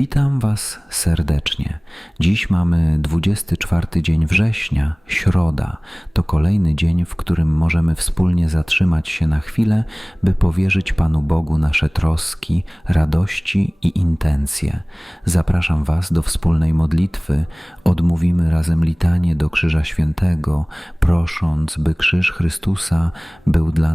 Witam Was serdecznie. Dziś mamy 24 dzień września, środa. To kolejny dzień, w którym możemy wspólnie zatrzymać się na chwilę, by powierzyć Panu Bogu nasze troski, radości i intencje. Zapraszam Was do wspólnej modlitwy. Odmówimy razem litanie do Krzyża Świętego, prosząc, by Krzyż Chrystusa był dla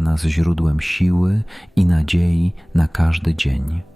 nas źródłem siły i nadziei na każdy dzień.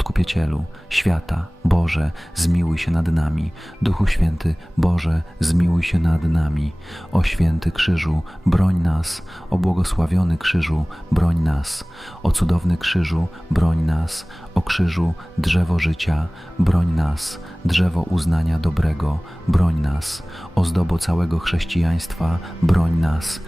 Odkupicielu, świata, Boże, zmiłuj się nad nami, Duchu Święty, Boże, zmiłuj się nad nami, o święty krzyżu, broń nas, o błogosławiony krzyżu, broń nas, o cudowny krzyżu, broń nas, o krzyżu, drzewo życia, broń nas, drzewo uznania dobrego, broń nas, ozdobo całego chrześcijaństwa, broń nas,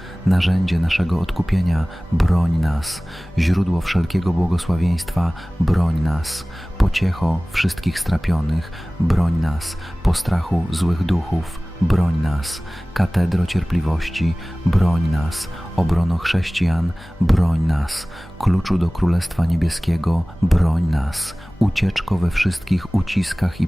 narzędzie naszego odkupienia, broń nas, źródło wszelkiego błogosławieństwa, broń nas, pociecho wszystkich strapionych, broń nas, postrachu złych duchów, broń nas, katedro cierpliwości, broń nas, obrono chrześcijan, broń nas, kluczu do Królestwa Niebieskiego, broń nas, ucieczko we wszystkich uciskach i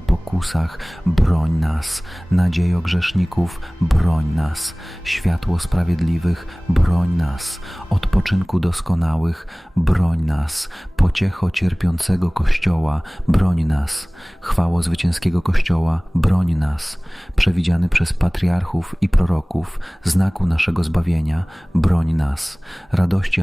pokusach, broń nas, nadziejo grzeszników, broń nas, światło sprawiedliwych, broń nas, odpoczynku doskonałych, broń nas, pociecho cierpiącego Kościoła, broń nas, chwało zwycięskiego Kościoła, broń nas, przewidziany przez patriarchów i proroków, znaku naszego zbawienia, broń nas, radości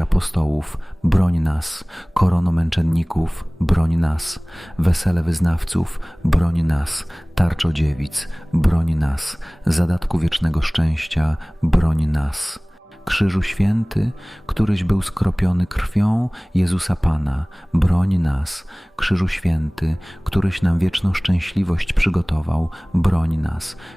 apostołów, broń nas, korono męczenników, broń nas, wesele wyznawców, broń nas, tarczo dziewic, broń nas, zadatku wiecznego szczęścia, broń nas. Krzyżu Święty, któryś był skropiony krwią Jezusa Pana, broń nas. Krzyżu Święty, któryś nam wieczną szczęśliwość przygotował, broń nas.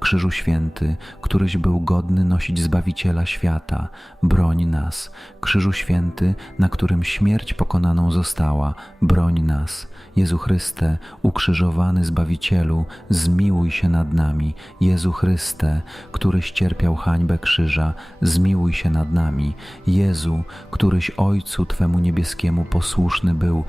Krzyżu Święty, któryś był godny nosić Zbawiciela świata, broń nas. Krzyżu Święty, na którym śmierć pokonaną została, broń nas. Jezu Chryste, ukrzyżowany Zbawicielu, zmiłuj się nad nami. Jezu Chryste, któryś cierpiał hańbę krzyża, zmiłuj się nad nami. Jezu, któryś Ojcu Twemu niebieskiemu posłuszny był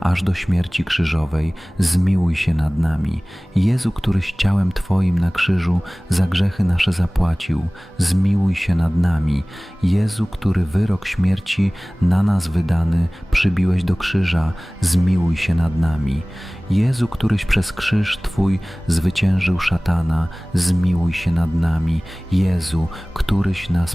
aż do śmierci krzyżowej, zmiłuj się nad nami. Jezu, któryś ciałem Twoim na krzyżu za grzechy nasze zapłacił, zmiłuj się nad nami. Jezu, który wyrok śmierci na nas wydany przybiłeś do krzyża, zmiłuj się nad nami. Jezu, któryś przez krzyż Twój zwyciężył szatana, zmiłuj się nad nami. Jezu, któryś nas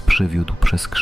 przywiódł przez krzyż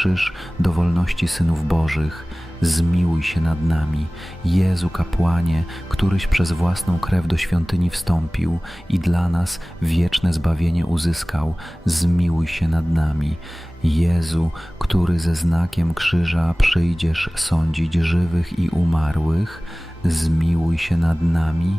do wolności synów Bożych, zmiłuj się nad nami. Jezu, kapłanie, któryś przez własną krew do świątyni wstąpił i dla nas wieczne zbawienie uzyskał, zmiłuj się nad nami. Jezu, który ze znakiem krzyża przyjdziesz sądzić żywych i umarłych, zmiłuj się nad nami.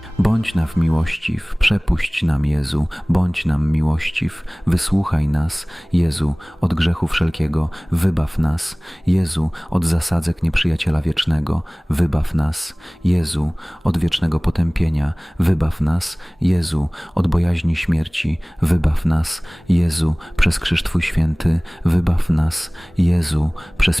Bądź nam miłościw, przepuść nam Jezu, bądź nam miłościw, wysłuchaj nas, Jezu, od grzechu wszelkiego, wybaw nas, Jezu, od zasadzek nieprzyjaciela wiecznego, wybaw nas, Jezu, od wiecznego potępienia, wybaw nas, Jezu, od bojaźni śmierci, wybaw nas, Jezu, przez krzyż Twój święty, wybaw nas, Jezu, przez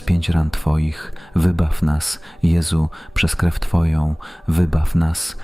pięć ran Twoich, wybaw nas, Jezu, przez krew Twoją, wybaw nas,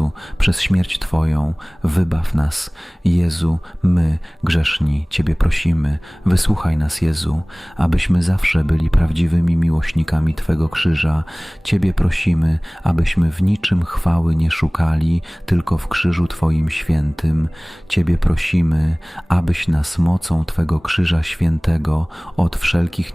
Jezu, przez śmierć Twoją, wybaw nas. Jezu, my, grzeszni, Ciebie prosimy, wysłuchaj nas, Jezu, abyśmy zawsze byli prawdziwymi miłośnikami Twego krzyża. Ciebie prosimy, abyśmy w niczym chwały nie szukali, tylko w krzyżu Twoim świętym. Ciebie prosimy, abyś nas mocą Twego krzyża świętego od wszelkich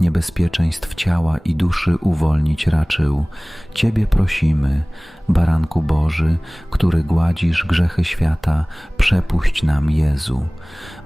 niebezpieczeństw ciała i duszy uwolnić raczył. Ciebie prosimy, Baranku Boży, który gładzisz grzechy świata, przepuść nam Jezu.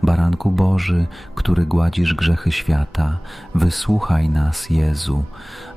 Baranku Boży, który gładzisz grzechy świata, wysłuchaj nas Jezu.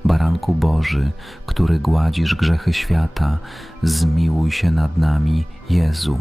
Baranku Boży, który gładzisz grzechy świata, zmiłuj się nad nami Jezu.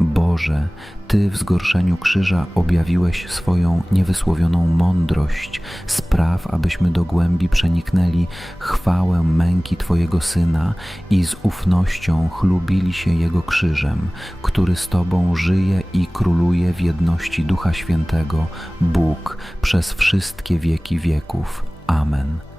Boże, Ty w zgorszeniu krzyża objawiłeś swoją niewysłowioną mądrość. Spraw, abyśmy do głębi przeniknęli chwałę męki Twojego Syna i z ufnością chlubili się Jego krzyżem, który z Tobą żyje i króluje w jedności Ducha Świętego, Bóg, przez wszystkie wieki wieków. Amen.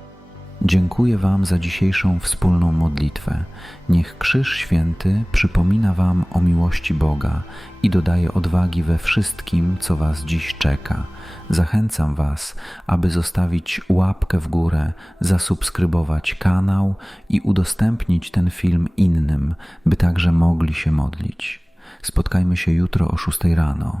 Dziękuję Wam za dzisiejszą wspólną modlitwę. Niech Krzyż Święty przypomina Wam o miłości Boga i dodaje odwagi we wszystkim, co Was dziś czeka. Zachęcam Was, aby zostawić łapkę w górę, zasubskrybować kanał i udostępnić ten film innym, by także mogli się modlić. Spotkajmy się jutro o 6 rano.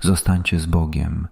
Zostańcie z Bogiem.